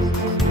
さあ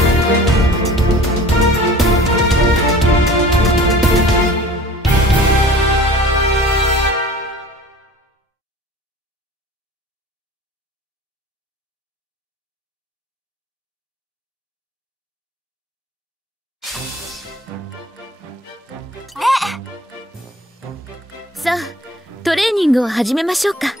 グを始めましょうか。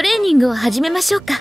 トレーニングを始めましょうか。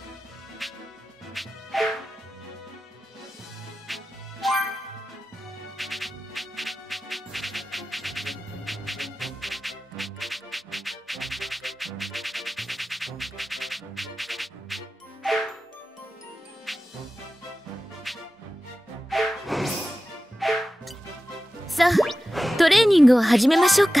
グを始めましょうか。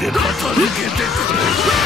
でけてくれ。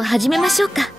を始めましょうか。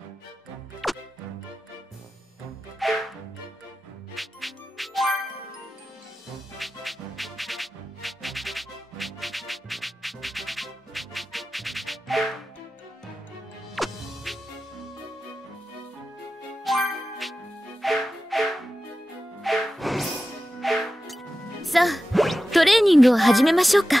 グを始めましょうか。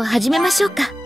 を始めましょうか。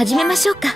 始めましょうか。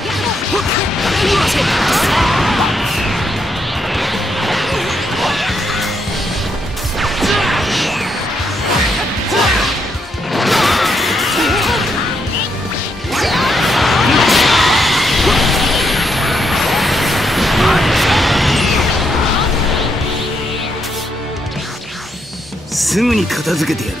すぐに片付けてやる。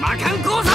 魔漢講座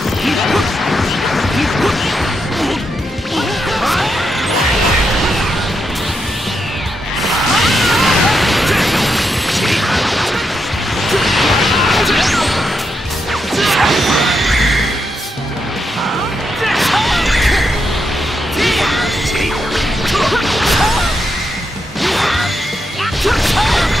Let's go!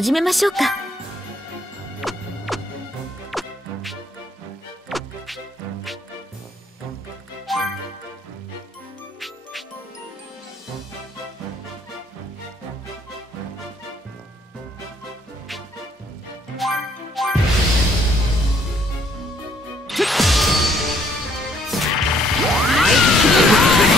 始めましょうか。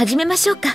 始めましょうか。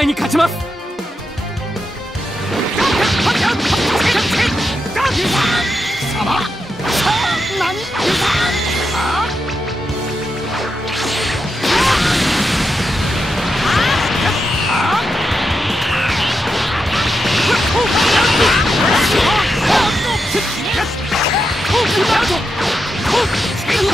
対に勝ちます。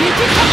行ます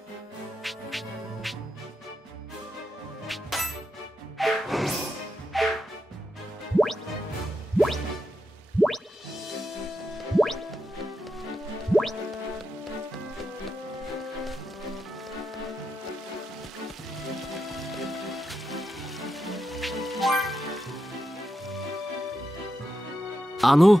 あの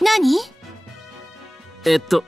何？えっと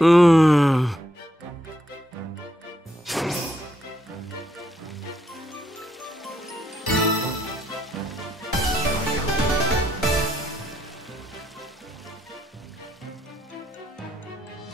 うーん。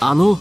あの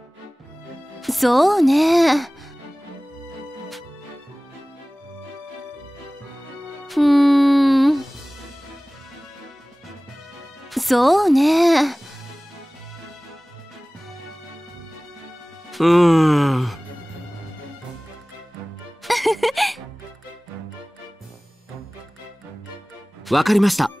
わかりました。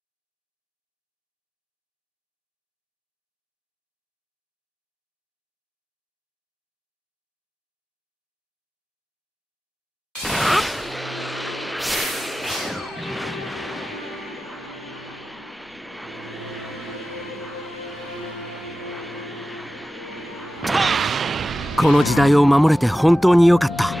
この時代を守れて本当に良かった。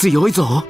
強いぞ。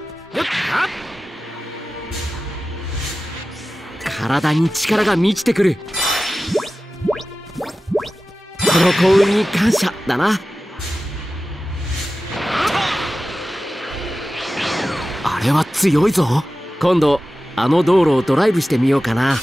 体に力が満ちてくる。この幸運に感謝だな。あれは強いぞ。今度あの道路をドライブしてみようかな。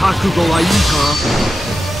覚悟はいいか？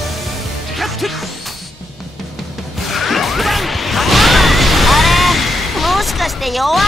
れもしかして弱い。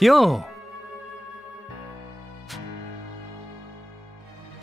よ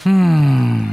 う。うーん。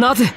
なぜ？へ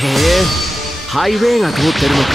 えハイウェイが通ってるのか。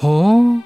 ほ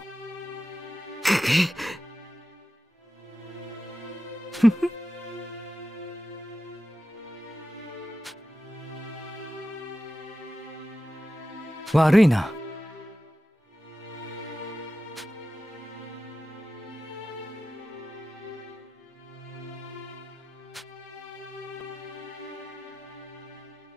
う悪いな。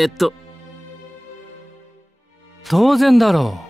えっと。当然だろ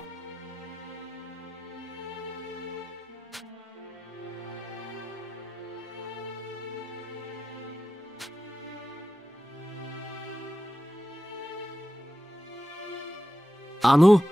あの。う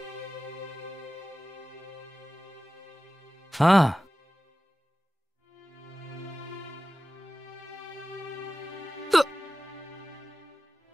あ。あ。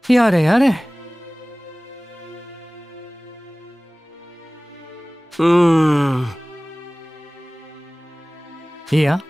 やれやれうん。いや。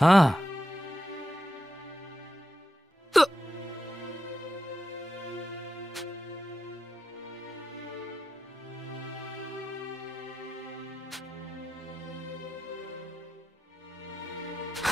ああ。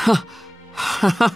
はっ。はは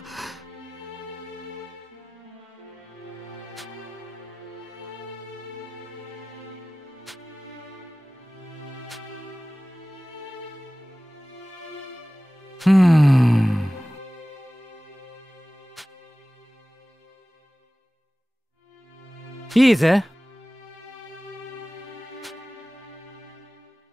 いいぜ。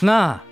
なあ。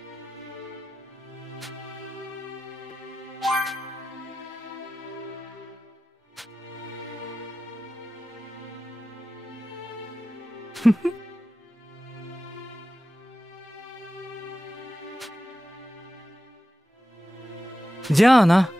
じゃあな。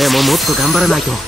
俺ももっと頑張らないと。は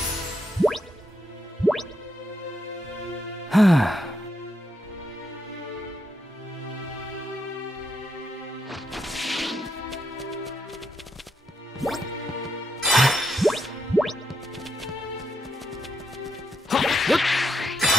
あ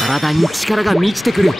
体に力が満ちてくる。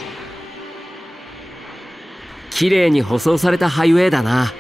綺麗に舗装されたハイウェイだな。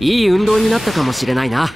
いい運動になったかもしれないな。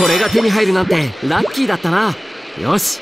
これが手に入るなんてラッキーだったな。よし。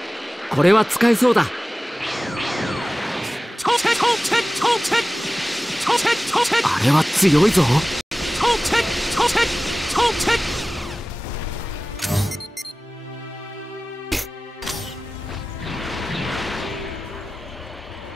これは使えそうだ。あれは強いぞ。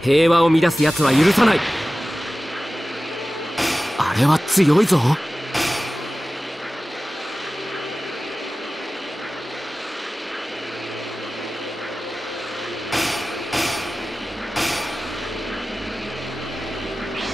平和を乱す奴は許さない。あれは強いぞ。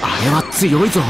あれは強いぞ。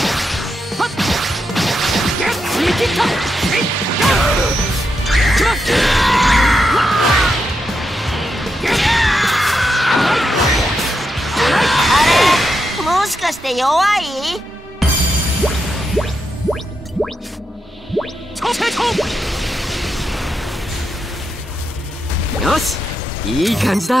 じだ。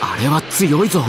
あれは強いぞ。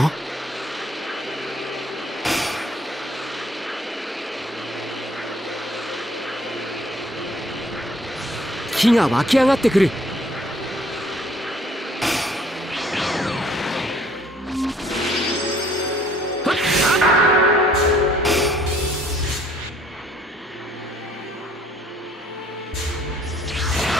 木が湧き上がってくる。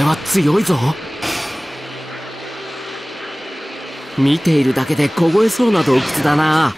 れは強いぞ。見ているだけで凍えそうな洞窟だな。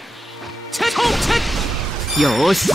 よし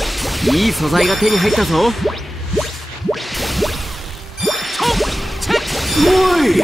いい素材が手に入ったぞ。おい！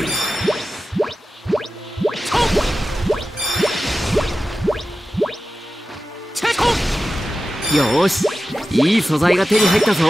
よしいい素材が手に入ったぞ。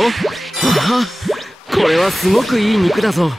あこれはすごくいい肉だぞ。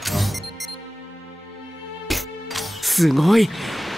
すごい。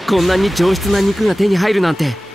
こんなに上質な肉が手に入るなんて。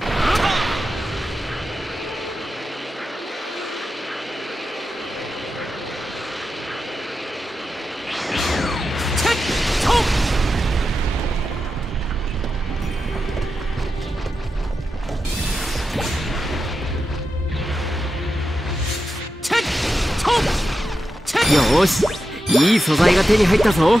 手に入ったぞ。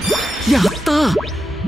やった。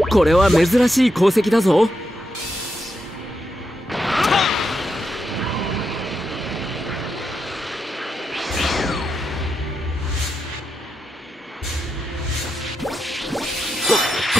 これは珍しい鉱石だぞ。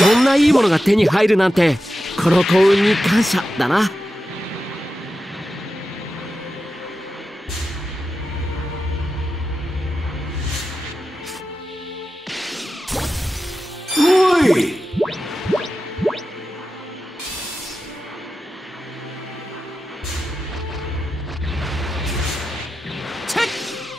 こんないいものが手に入るなんてこの幸運に感謝だな。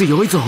強いぞ。や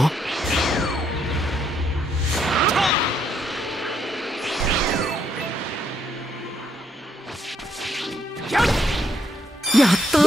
った。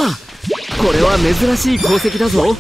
これは珍しい功績だぞ。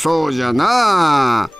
そうじゃな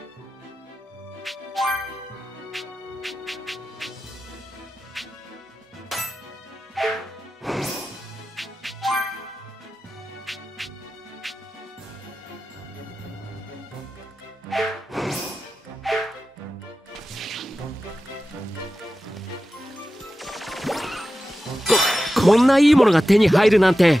こんないいものが手に入るなんて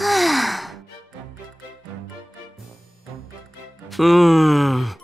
うーん。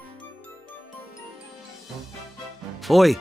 おい。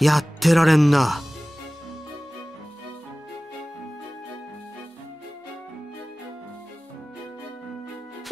やってられんな。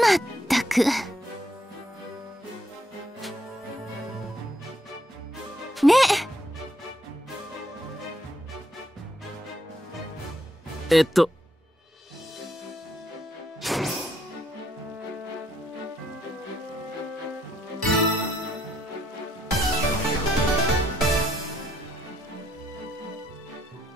まったく。えっと。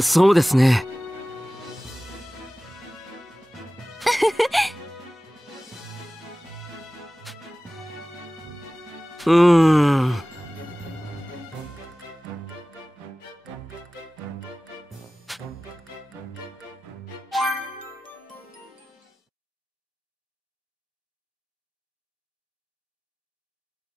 そうですね。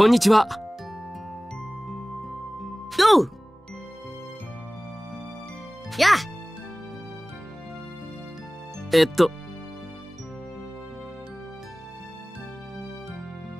こんにちは。どう？や。えっと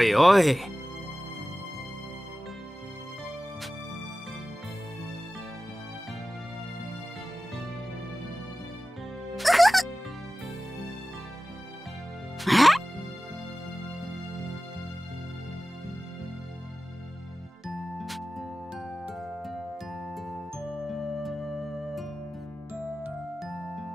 おいおい。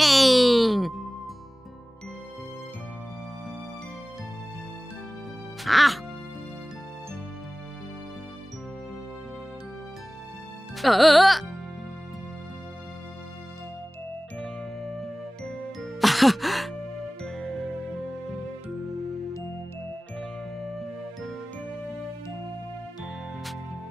へん。あ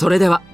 それでは。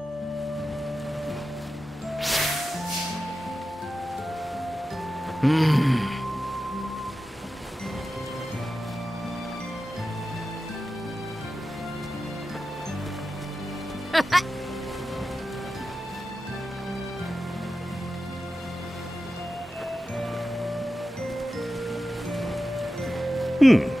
あ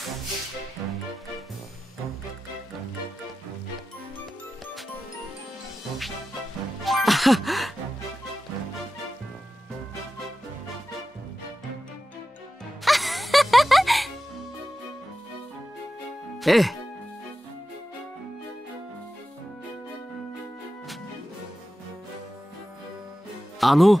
あの。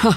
そう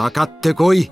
かかってこい。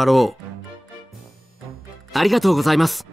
かろうありがとうございます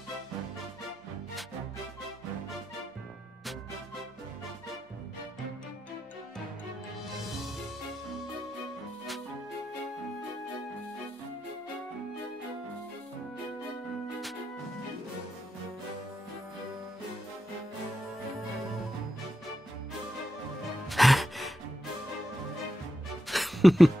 フフ。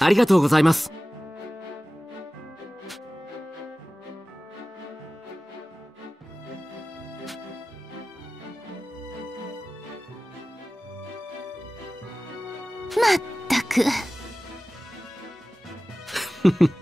ありがとうございます。まったく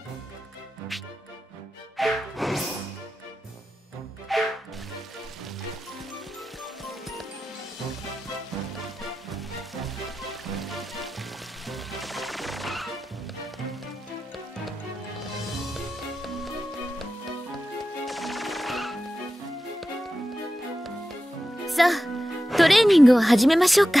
ニングを始めましょうか。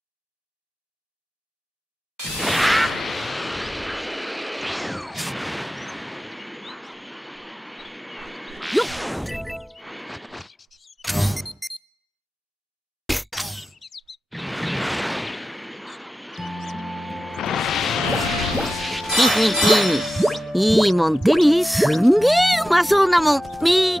いいもん。手にすんげえうまそうなもん。み。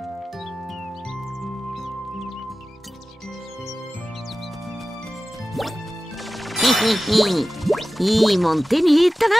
いいもん手に入れたな。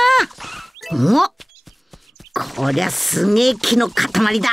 おこりゃすげえ木の塊だ。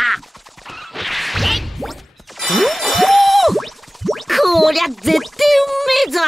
こりゃ絶対うめえぞ。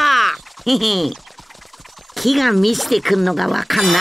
木が見してくんのがわかんな。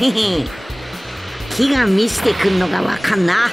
へへ。木が見せてくんのがわかんな。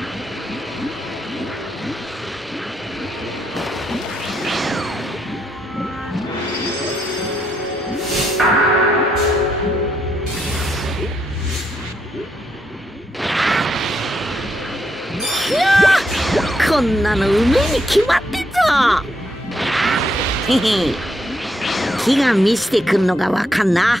木が見してくんのがわかんな。よ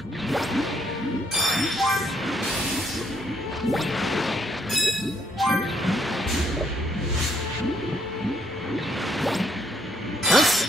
し。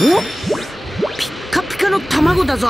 おピッカピカの卵だぞ。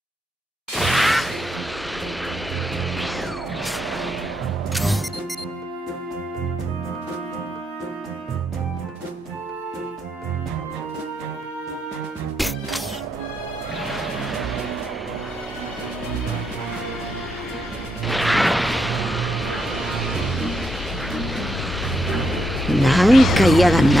なんか嫌がんな。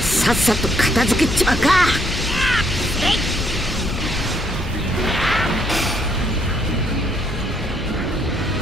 さっさと片付けちまうか。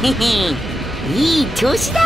へへいい調子だ。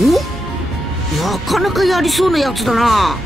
お？なかなかやりそうなやつだな。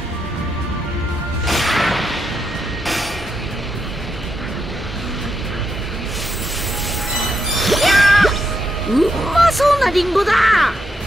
そうなリンゴだ。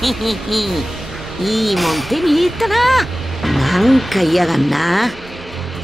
いいもん手に入たな。なんか嫌がんな。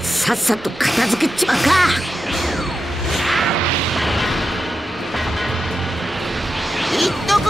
さっさと片付けちまうか。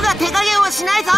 が手加減はしないぞ。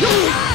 Yeah!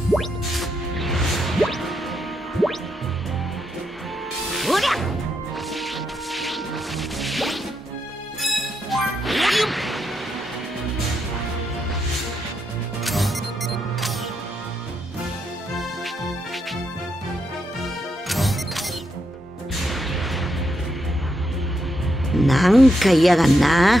んか嫌がんな。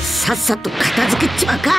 さっさと片付けちまうか。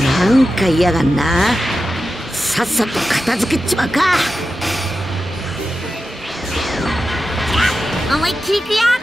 なんか嫌がんな。さっさと片付けちまうか。思いっきりいくよ。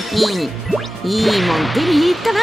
ひひひいいもん手に入ったな。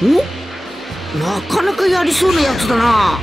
お？なかなかやりそうなやつだな。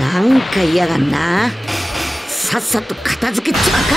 なんか嫌がんな。さっさと片付けちまうか。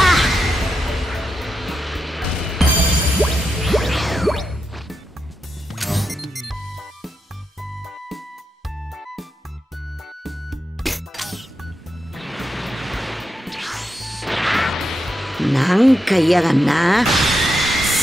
なんか嫌がんな。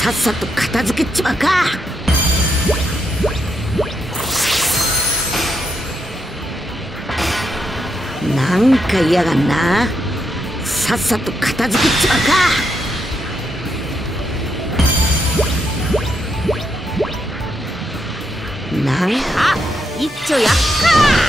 さっさと片付けちまうか。なんか嫌がんな。さっさと片付けちゃうか。なん？あ一丁やっか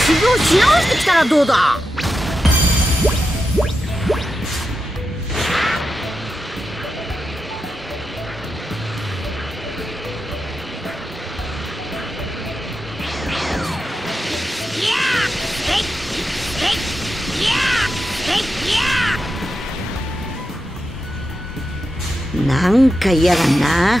か嫌だな。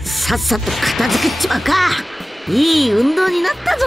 さっさと片付けちまうか。いい運動になったぞ。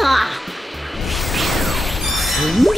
すんげえ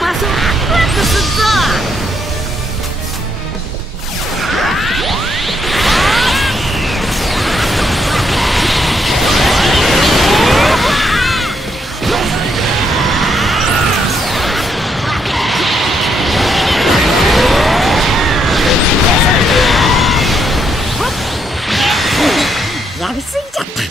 場所ワクワクすっぞ。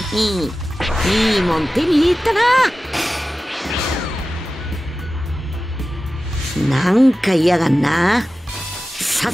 ひひひいいもん手に入ったな。なんか嫌がんな。さっ。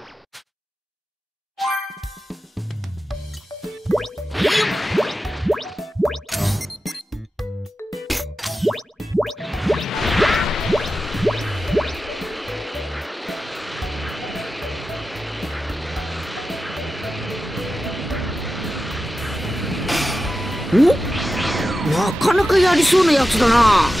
かなかやりそうなやつだな。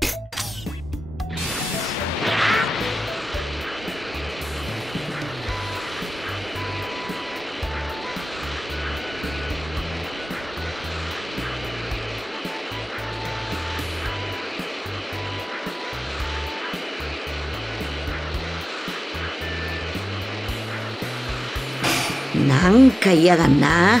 なんか嫌がんな。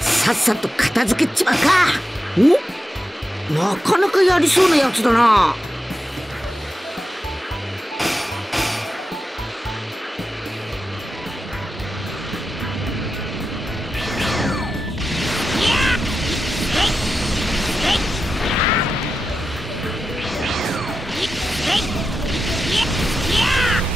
さっさと片付けちまうか。おなかなかやりそうなやつだな。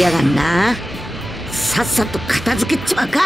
やがんな。さっさと片付けちまうか。